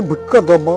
কিছু ভিক্ষা দাও মা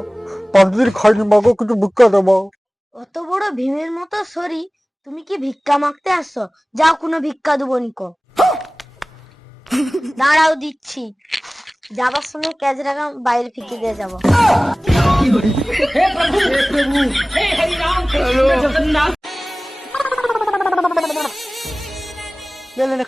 পাঁচ দিন খাইনি মা গো কিছু ভিক্ষা মা অত বড় ভীমের মতো সরি তুমি কি ভিক্ষা মাগতে আসছো যাও কোনো ভিক্ষা দেবো নিকো দাঁড়াও দিচ্ছি। যাবার সময় ক্যাচ রাখা বাইরে ফিকে দিয়ে যাব।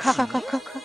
খা খা খা খা খা।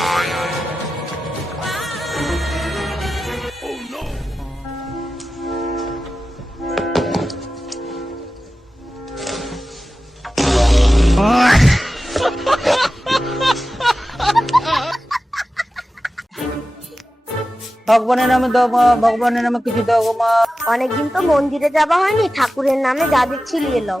ভগবানের নামে দাও মা, ভগবানের নামে কিছু দাও মা। অনেকদিন তো মন্দিরে যাওয়া হয়নি, ঠাকুরের নামে যা দিচ্ছি নিয়ে নাও।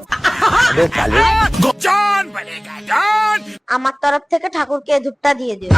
আমার তরফ থেকে ঠাকুরকে ধূপটা দিয়ে দিও।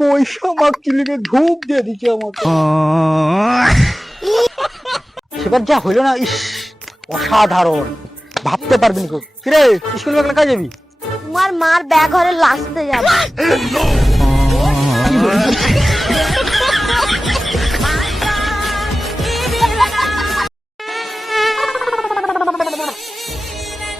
পয়সা মাগছিলি রে ধূপ দিয়ে দিচ্ছে আমাকে। সেবার যা হইল না ইস অসাধারণ। ভাবতে পারবি না কিরে স্কুল ব্যাগ কাজ যাবি? তোমার মার ব্যাগ ঘরে লাসতে যাবে।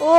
ও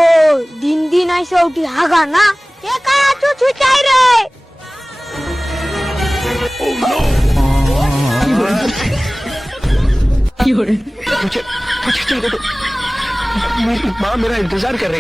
দিন দিন আইসে উঠি হাগা না? কে কা আছো ছুটাই রে?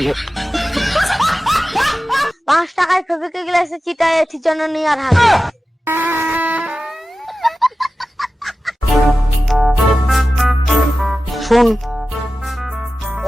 है। পাঁচ টাকায় ফেবিকে গ্লাসে চিটায় জন্য নিয়ে আর হাগা। শোন।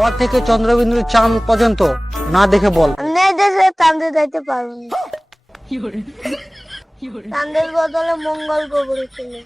ও থেকে চন্দ্রবিন্দু চাঁদ পর্যন্ত না দেখে বল। আমি এই দেশে চাঁদে যাইতে পারব না। চাঁদের বদলে মঙ্গল গোবরে চলে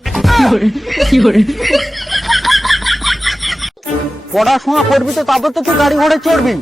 পড়াশোনা করবি তো তারপর তো তুই গাড়ি ঘোড়ে চড়বি।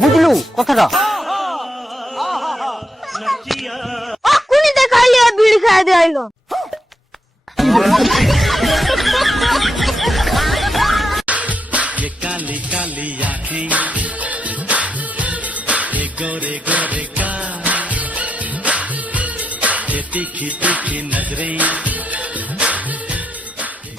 বুঝলু কথাটা? কুনি দেখাইলে বিড়ি খাই काली काली आंखें ये गोरे गोरे का ये तीखी तीखी नजरें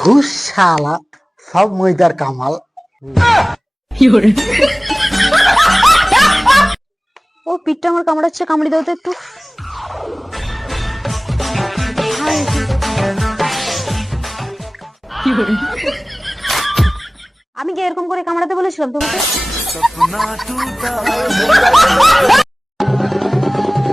ধুস শালা সব ময়দার কামাল ও পিঠটা আমার কামড়াচ্ছে কামড়ি দাও তো একটু আমি কি এরকম করে কামড়াতে বলেছিলাম তোমাকে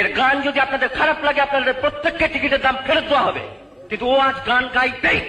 এর গান যদি আপনাদের খারাপ লাগে আপনাদের প্রত্যেককে টিকিটের দাম ফেরত দেওয়া হবে। কিন্তু ও আজ গান গাইবেই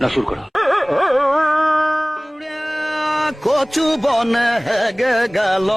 না শুরু করো। কচু বন হেগে গেল।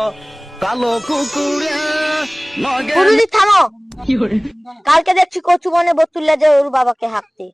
কালো কুকুরে নগে গুরুজি থামো। কালকে দেখছি কচু মনে বতুল্লা যে ওর বাবাকে হাঁকতে।